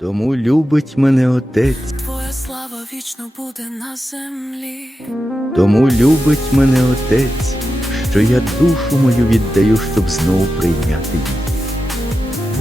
Тому любить мене Отець, Твоя слава вічно буде на землі. тому любить мене Отець, що я душу мою віддаю, щоб знову прийняти її.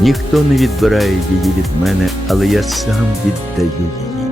Ніхто не відбирає її від мене, але я сам віддаю її.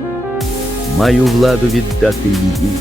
Маю владу віддати її,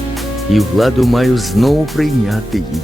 і владу маю знову прийняти її.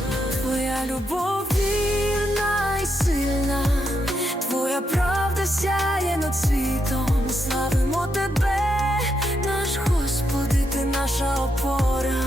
Опора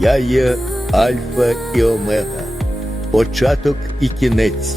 Я є Альфа і Омега, початок і кінець,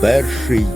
перший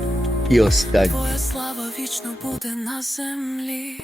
і останній. Твоя слава вічно буде на землі.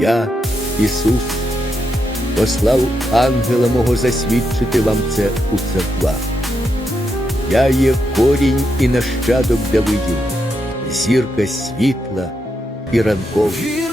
Я, Ісус, послав ангела мого засвідчити вам це у церквах. Я є корінь і нащадок Давидів, зірка світла і ранкова.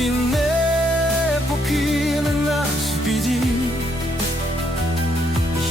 Він не покине нас в біді,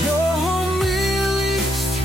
його милість,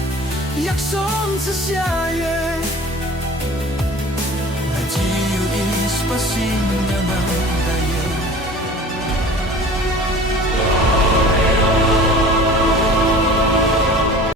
як сонце сяє,